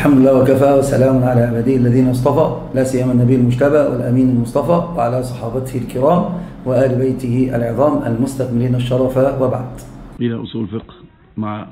الحمد لله وكفى وسلام على عباده الذين اصطفى لا سيما النبي المجتبى والأمين المصطفى وعلى صحابته الكرام وآل بيته العظام المستكملين الشرف وبعد. إلى أصول الفقه مع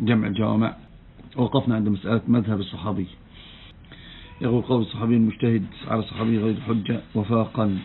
جمع الجوامع. وقفنا عند مسألة مذهب الصحابي. يقول قول الصحابي المجتهد على الصحابي غير حجة وفاقا.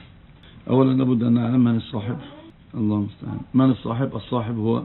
أولا لابد أن نعلم من الصاحب. الله المستعان. من الصاحب؟ الصاحب هو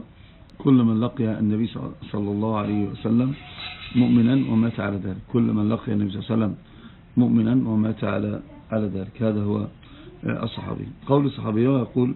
كل من لقي النبي صلى الله عليه وسلم مؤمنا ومات على ذلك. كل من لقي النبي صلى الله عليه وسلم مؤمنا ومات على على ذلك. هذا هو الصحابي. قول الصحابي يقول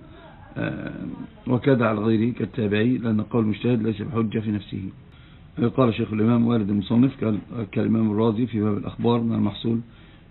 وكذا على غيره كالتابعي لأن قول المجتهد ليس بحجة في نفسه. قال شيخ الإمام والد المصنف كالإمام الرازي في باب الأخبار من المحصول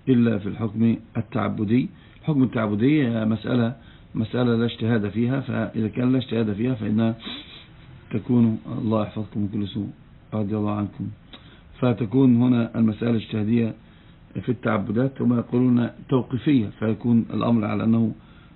إلا في الحكم التعبدي. الحكم التعبدي مسألة مسألة لا اجتهاد فيها فإذا كان لا اجتهاد فيها فإنها تكون الله يحفظكم كل سوء. رضي الله عنكم. فتكون هنا المسألة الاجتهادية في التعبدات وما يقولون توقيفية فيكون الأمر على أنه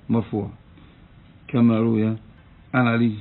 مرفوع. كما روي عن علي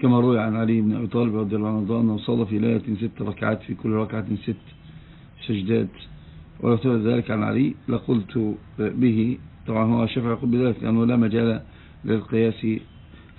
كما روي عن علي بن أبي طالب رضي الله عنه أنه صلى في ليلة ست ركعات في كل ركعة ست سجدات. ولو ثبت ذلك عن علي لقلت به طبعا هو الشافعي يقول بذلك لأنه لا مجال للقياس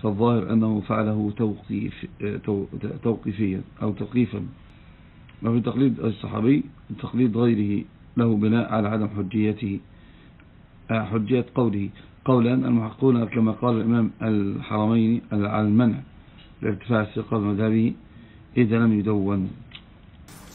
فالظاهر أنه فعله توقيف توقيفيا أو توقيفا وفي تقليد الصحابي تقليد غيره له بناء على عدم حجيته حجية قوله. قولا المحقون كما قال الإمام الحرمين على المنع لارتفاع الثقة بمذهبه إذا لم يدون.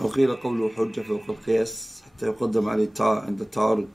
وقيل قوله حجة فوق القياس حتى يقدم عليه عند التعارض.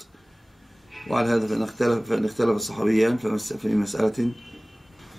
وعلى هذا فإن اختلف, فإن اختلف الصحابيان في مسألة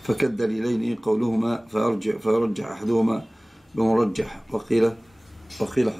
فكالدليلين قولهما فيرجع, فيرجع أحدهما بمرجح. وقيل وقيل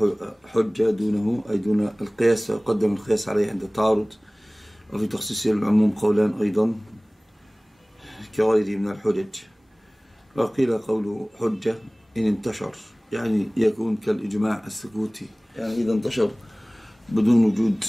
حجة دونه أي دون القياس فيقدم القياس عليه عند التعارض وفي تخصيص العموم قولان أيضا كغيره من الحجج. وقيل قوله حجة إن انتشر يعني يكون كالإجماع السكوتي. يعني إذا انتشر بدون وجود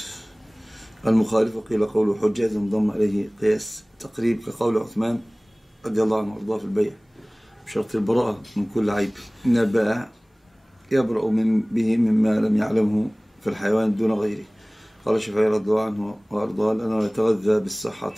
المخالف وقيل قوله حجة إذا انضم إليه قياس تقريب كقول عثمان رضي الله عنه وأرضاه في البيع. بشرط البراءة من كل عيب. إن البائع يبرأ من به مما لم يعلمه في الحيوان دون غيره. قال الشافعي رضي الله عنه وأرضاه لأنه يتغذى بالصحة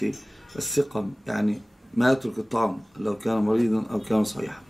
السقم يعني ما يترك الطعام لو كان مريضا أو كان صحيحا.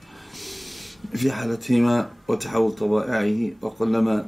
في حالتهما وتحول طبائعه وقلما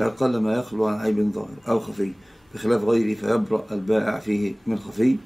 أقل ما يخلو عن عيب ظاهر أو خفي. بخلاف غيره فيبرأ البائع فيه من خفي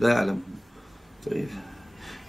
لا يعلمه. طيب.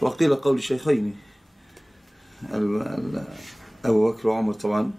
وقيل قول الشيخين أبو بكر وعمر طبعا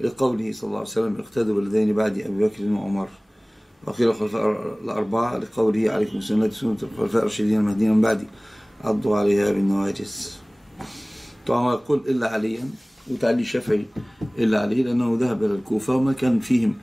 لقوله صلى الله عليه وسلم اقتدوا بالذين بعد أبي بكر وعمر. وقيل الخلفاء الأربعة لقوله عليكم سنة سنة الخلفاء الرشيدين المهديين من بعدي. عضوا عليها بالنواجس. طبعا يقول إلا عليا وتعلي الشافعي إلا علي لأنه ذهب إلى الكوفة وما كان فيهم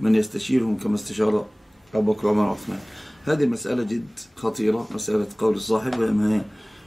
من يستشيرهم كما استشار أبو بكر وعمر وعثمان. هذه المسألة جد خطيرة مسألة قول الصاحب وما هي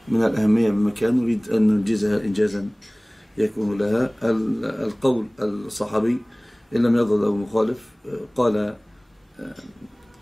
من الأهمية بمكان نريد أن ننجزها إنجازا. يكون لها القول الصحابي إن لم يظل له مخالف. قال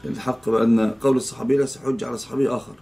الحق بأن قول الصحابي ليس حج على صحابي آخر.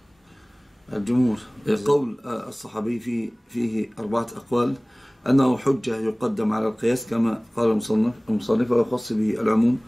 الجمهور قول الصحابي فيه, فيه أربعة أقوال. أنه حجة يقدم على القياس كما قال المصنف المصنف ويخص به العموم.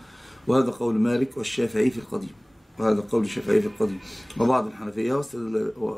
وهذا قول مالك والشافعي في القديم. وهذا قول الشافعي في القديم. وبعض الحنفية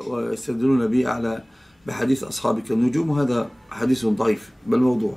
ويستدلون به على بحديث أصحابك النجوم وهذا حديث ضعيف بل موضوع.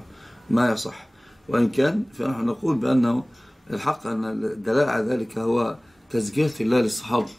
ما يصح. وإن كان فنحن نقول بأنه الحق أن الدلاء على ذلك هو تزكية الله للصحابة.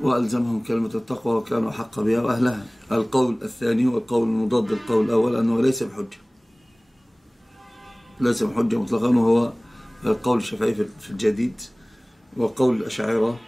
وألزمهم كلمة التقوى وكانوا حق بها وأهلها. القول الثاني هو القول المضاد للقول الأول أنه ليس بحجة. ليس بحجة مطلقا وهو القول الشافعي في الجديد وقول الأشاعرة.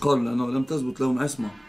قالوا لأنه لم تثبت لهم عصمة.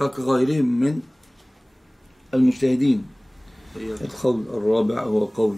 فكغيرهم من المجتهدين. القول الرابع هو قول.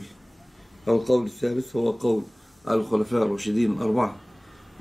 القول الثالث هو قول الخلفاء الراشدين الأربعة.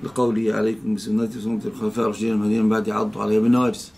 لقوله عليكم بسنتي وسنة الخلفاء الراشدين المهديين بعد عضوا عليها بالنواجس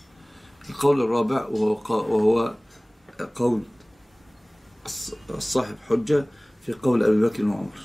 القول الرابع وهو, وهو قول الصاحب حجة في قول أبي بكر وعمر.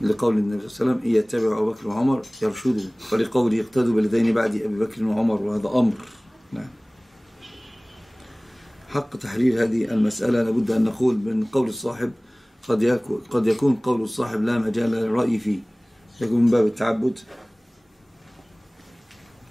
لقول النبي صلى الله عليه وسلم يتبع أبو بكر وعمر يرشدوا ولقوله يقتدوا بالذين بعد أبي بكر وعمر وهذا أمر. نعم. حق تحرير هذه المسألة لابد أن نقول من قول الصاحب قد يكون, قد يكون قول الصاحب لا مجال للرأي فيه. يكون من باب التعبد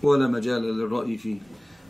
ولا مجال للرأي فيه.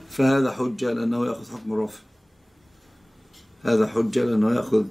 فهذا حجة لأنه يأخذ حكم الرفع هذا حجة لأنه يأخذ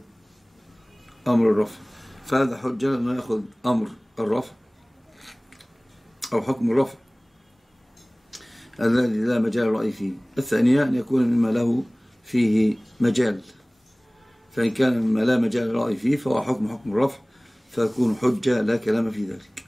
أمر الرفع فهذا حجة لأنه يأخذ أمر الرفع أو حكم الرفع الذي لا مجال الرأي فيه. الثانية أن يكون مما له فيه مجال. فإن كان لا مجال الرأي فيه فهو حكم حكم الرفع فيكون حجة لا كلام في ذلك.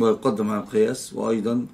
ويقدم على القياس وأيضا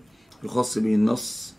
يخص به النص.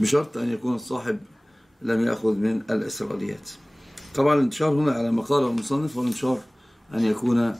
بشرط أن يكون الصاحب لم يأخذ من الإسرائيليات. طبعا الانتشار هنا على ما قاله المصنف والانتشار أن يكون آه،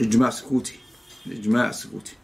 إجماع سكوتي إجماع سكوتي.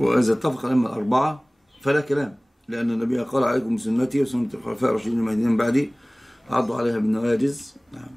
وإذا اتفق الأئمة الأربعة فلا كلام لأن النبي قال عليكم بسنتي وسنة الخلفاء الراشدين المهديين بعدي عضوا عليها بالنواجذ نعم.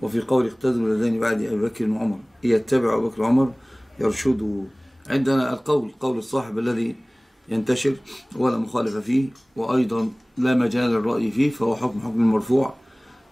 وفي قول اقتدوا الذين بعد أبي بكر وعمر يتبع أبو بكر وعمر يرشدوا. عندنا القول قول الصاحب الذي ينتشر ولا مخالف فيه وأيضا لا مجال للرأي فيه فهو حكم حكم المرفوع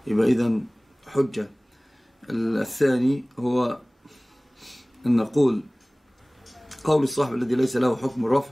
يبقى إذن حجة. الثاني هو أن نقول قول الصاحب الذي ليس له حكم الرفع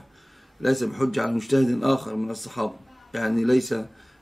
ليس بحجة على مجتهد آخر من الصحابة. يعني ليس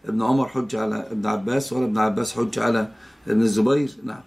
ابن عمر حجة على ابن عباس ولا ابن عباس حجة على ابن الزبير. نعم.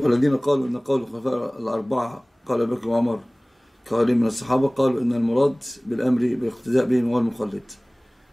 والذين قالوا أن قول الخلفاء الأربعة قال بكر وعمر كغيرهم من الصحابة قالوا أن المراد بالأمر بالاقتداء بهم هو المخلد.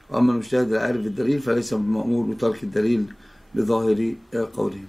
وأما المجتهد العارف بالدليل فليس بمأمور بترك الدليل لظاهر قولهم.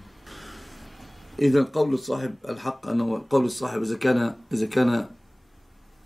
إذا قول الصاحب الحق أنه قول الصاحب إذا كان إذا كان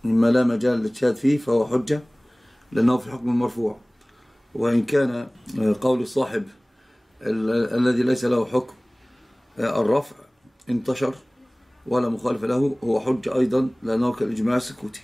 مما لا مجال للشهاد فيه فهو حجة لأنه في حكم المرفوع وإن كان قول الصاحب الذي ليس له حكم الرفع انتشر ولا مخالف له هو حجة أيضا لأنه كالإجماع السكوتي.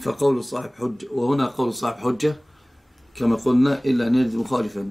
فقول الصاحب حجة وهنا قول الصاحب حجة كما قلنا إلا أن يجد مخالفا.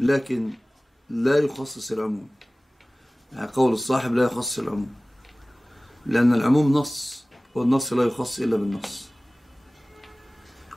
لكن لا يخصص العموم. يعني قول الصاحب لا يخصص العموم. لأن العموم نص والنص لا يخص إلا بالنص.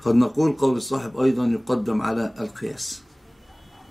قد نقول قول الصاحب أيضا يقدم على القياس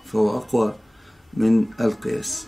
فهو أقوى من القياس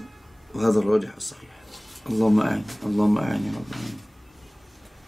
وهذا الراجح الصحيح. اللهم أعين اللهم أعين يا رب العالمين.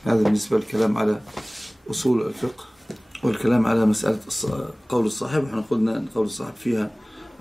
هذا بالنسبة للكلام على أصول الفقه والكلام على مسألة قول الصاحب. إحنا قلنا أن قول الصاحب فيها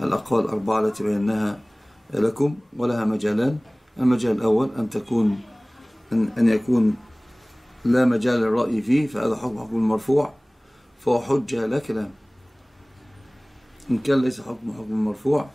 الأقوال الأربعة التي بيناها لكم ولها مجالان. المجال الأول أن تكون أن, أن يكون لا مجال للرأي فيه فهذا حكم حكم المرفوع فهو حجة لا كلام. إن كان ليس حكم حكم المرفوع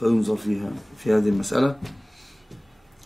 فينظر فيها في هذه المسألة.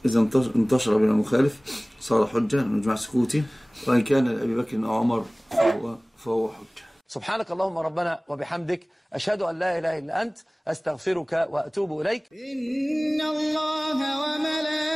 إذا انتشر بين المخالف صار حجة المجمع سكوتي. وإن كان لأبي بكر أو عمر فهو, فهو حجة. سبحانك اللهم ربنا وبحمدك أشهد أن لا إله إلا أنت أستغفرك وأتوب إليك. إن الله وملائكته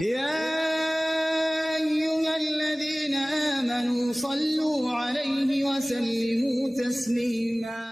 يا أيها الذين آمنوا صلوا عليه وسلموا تسليما.